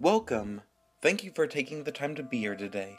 Welcome! Thank you for taking the time to be here today.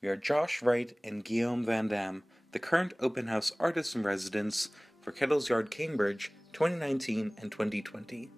We are Josh Wright and Guillaume Vandame, the current open house artists in residence for Kettle's Yard Cambridge 2019 and 2020.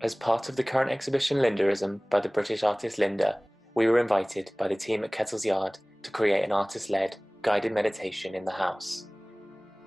As part of the current exhibition Linderism by the British artist Linder, we were invited by the team at Kettle's Yard to create an artist led, guided meditation in the house.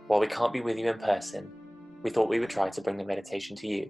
While we can't be with you in person, we thought we would try to bring the meditation to you,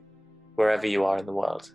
wherever you are in the world.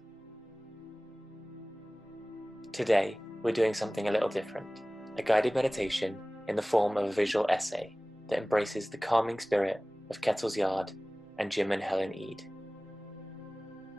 Today, we're doing something a little different a guided meditation in the form of a visual essay that embraces the calming spirit of Kettle's Yard and Jim and Helen Ede.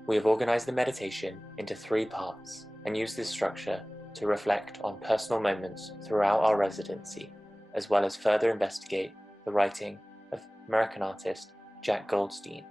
We have organized the meditation into three parts and used this structure to reflect on personal moments throughout our residency, as well as further investigate the writing of American artist Jack Goldstein,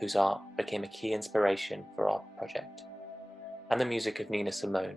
whose art became a key inspiration for our project, and the music of Nina Simone,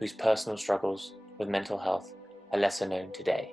whose personal struggles with mental health are lesser known today.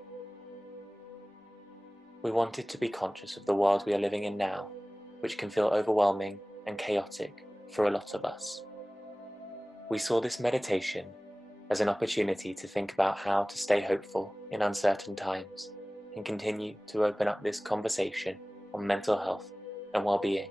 We wanted to be conscious of the world we are living in now, which can feel overwhelming and chaotic for a lot of us. We saw this meditation as an opportunity to think about how to stay hopeful in uncertain times and continue to open up this conversation on mental health and well-being,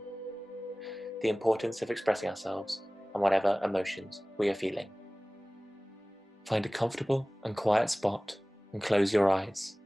the importance of expressing ourselves and whatever emotions we are feeling. Find a comfortable and quiet spot and close your eyes.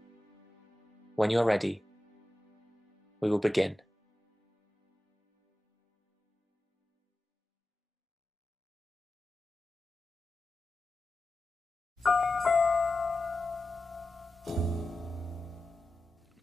When you're ready, we will begin.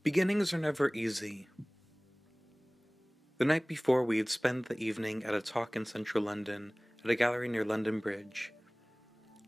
Beginnings are never easy. The night before, we had spent the evening at a talk in central London at a gallery near London Bridge.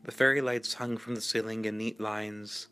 The fairy lights hung from the ceiling in neat lines,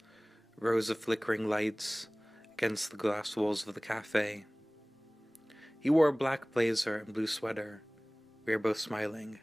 rows of flickering lights against the glass walls of the cafe. He wore a black blazer and blue sweater. We were both smiling.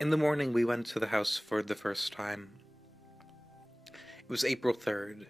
In the morning, we went to the house for the first time. It was April 3rd.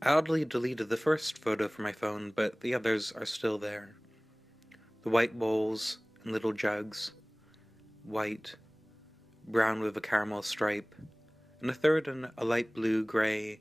I oddly deleted the first photo from my phone, but the others are still there. The white bowls and little jugs, white, brown with a caramel stripe, and a third in a light blue gray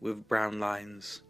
with brown lines.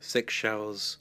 Six shells,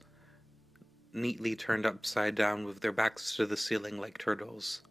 neatly turned upside down with their backs to the ceiling like turtles.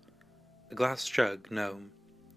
A glass jug, no.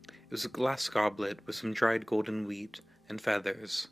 It was a glass goblet with some dried golden wheat and feathers.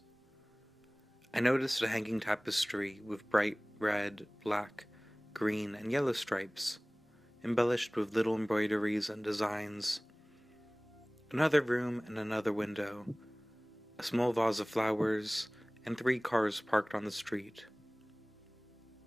I noticed a hanging tapestry with bright red, black, green, and yellow stripes, embellished with little embroideries and designs. Another room and another window, a small vase of flowers, and three cars parked on the street.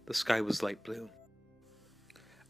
The sky was light blue.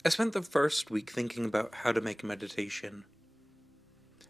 I spent the first week thinking about how to make meditation.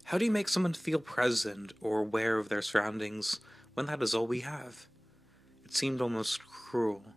How do you make someone feel present or aware of their surroundings when that is all we have? It seemed almost cruel.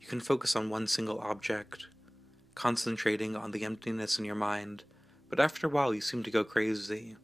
You can focus on one single object, concentrating on the emptiness in your mind, but after a while you seem to go crazy.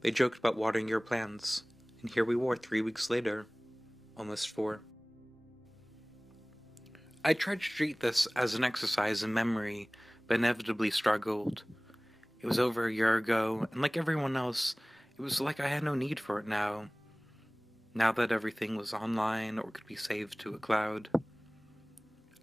They joked about watering your plants, and here we were three weeks later, almost four. I tried to treat this as an exercise in memory, but inevitably struggled. It was over a year ago, and like everyone else, it was like I had no need for it now. Now that everything was online or could be saved to a cloud.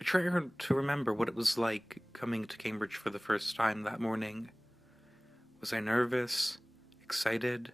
Tried to remember what it was like coming to Cambridge for the first time that morning. Was I nervous? Excited?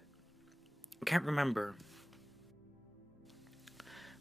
I can't remember.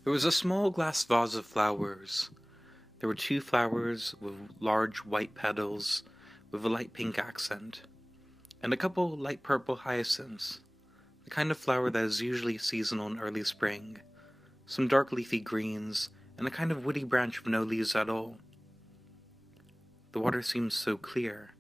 There was a small glass vase of flowers. There were two flowers with large white petals with a light pink accent, and a couple light purple hyacinths, the kind of flower that is usually seasonal in early spring, some dark leafy greens, and a kind of woody branch with no leaves at all. The water seemed so clear,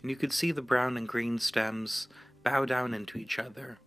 and you could see the brown and green stems bow down into each other.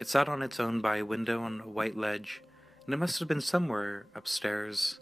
It sat on its own by a window on a white ledge, and it must have been somewhere upstairs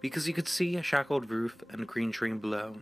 because you could see a shackled roof and a green tree below.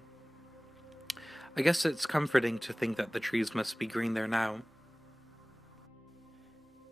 I guess it's comforting to think that the trees must be green there now.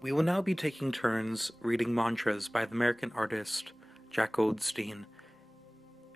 We will now be taking turns reading mantras by the American artist Jack Goldstein,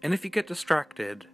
and if you get distracted,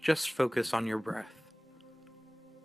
just focus on your breath.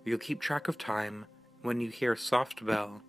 You'll keep track of time. When you hear a soft bell,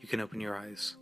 you can open your eyes.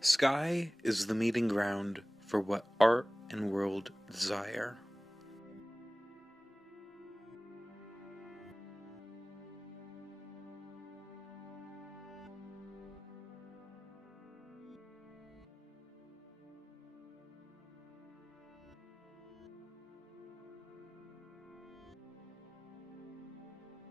Sky is the meeting ground for what art and world desire.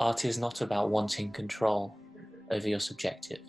Art is not about wanting control over your subjective.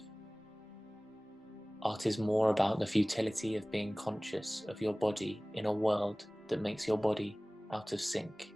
Art is more about the futility of being conscious of your body in a world that makes your body out of sync.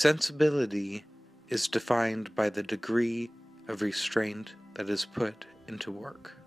Sensibility is defined by the degree of restraint that is put into work.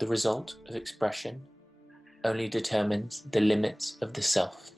The result of expression only determines the limits of the self.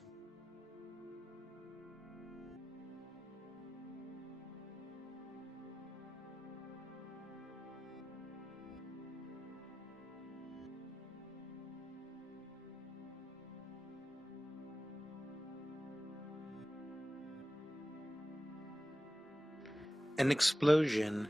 An explosion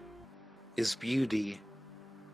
is beauty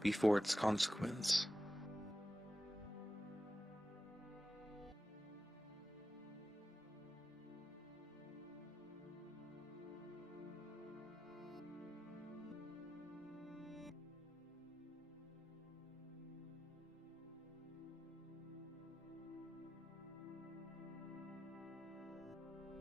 before its consequence.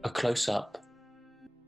A close up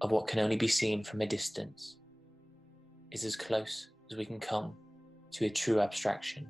of what can only be seen from a distance is as close as we can come to a true abstraction.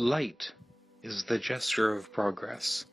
Light is the gesture of progress.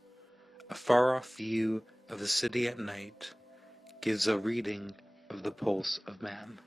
A far off view of the city at night gives a reading of the pulse of man.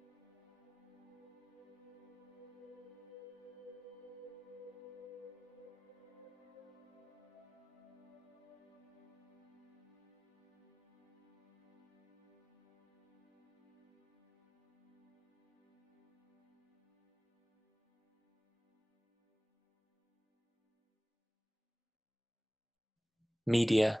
Media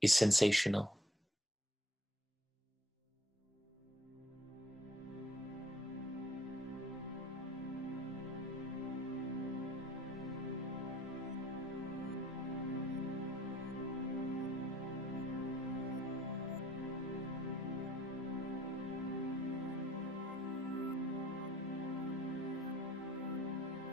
is sensational.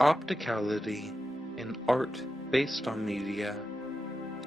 Opticality in art based on media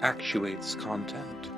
actuates content.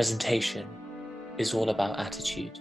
Presentation is all about attitude.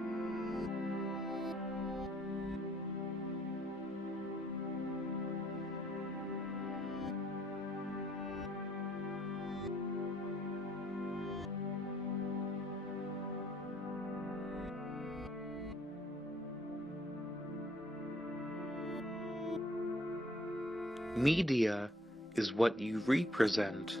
Media is what you represent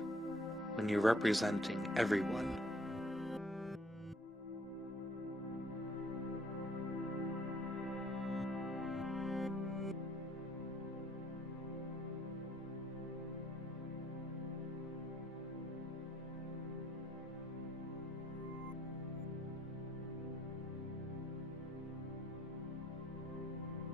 when you're representing everyone.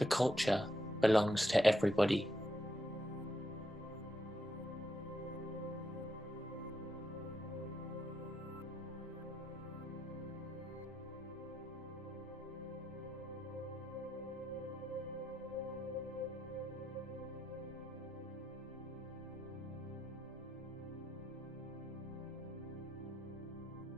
The culture belongs to everybody.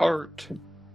Art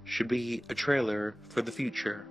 should be a trailer for the future.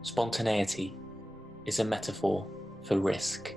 Spontaneity is a metaphor for risk.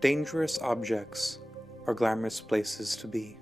Dangerous objects are glamorous places to be.